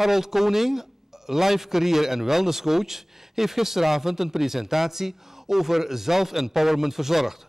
Harold Koning, life career en wellness coach, heeft gisteravond een presentatie over self-empowerment verzorgd.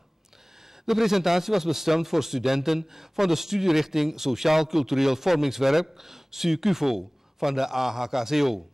De presentatie was bestemd voor studenten van de studierichting Sociaal-Cultureel Vormingswerk, SUCUVO, van de AHKCO.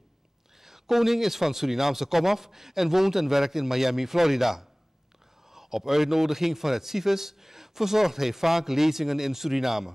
Koning is van Surinaamse komaf en woont en werkt in Miami, Florida. Op uitnodiging van het CIVIS verzorgt hij vaak lezingen in Suriname.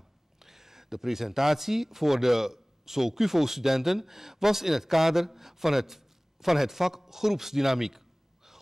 De presentatie voor de SOCUVO-studenten was in het kader van het, van het vak groepsdynamiek.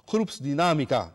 Groepsdynamica,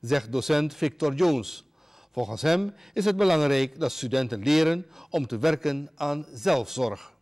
zegt docent Victor Jones. Volgens hem is het belangrijk dat studenten leren om te werken aan zelfzorg.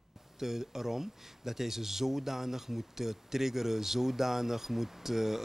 Erom dat hij ze zodanig moet uh, triggeren, zodanig moet uh, uh,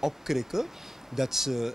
opkrikken, dat ze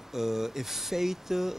in feite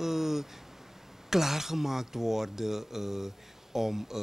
klaargemaakt worden om uh,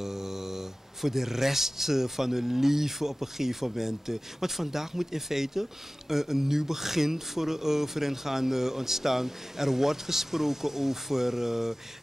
voor de rest uh, van hun leven op een gegeven moment. Uh, want vandaag moet in feite een nieuw begin voor, voor hen gaan ontstaan. Er wordt gesproken over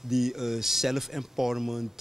die self-empowerment,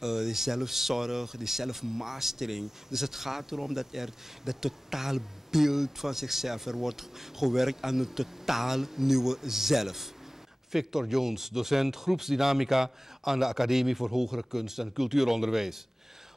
die zelfzorg, die zelfmastering. Dus het gaat erom dat er dat totaal beeld van zichzelf, er wordt gewerkt aan een totaal nieuwe zelf. Victor Jones, docent groepsdynamica aan de Academie voor Hogere Kunst en Cultuuronderwijs.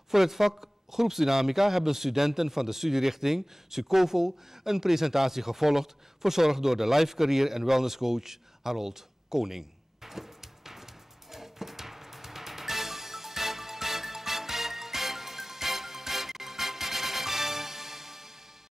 Voor het vak groepsdynamica hebben studenten van de studierichting SUCOVO een presentatie gevolgd, verzorgd door de life career en wellness coach Harold Koning.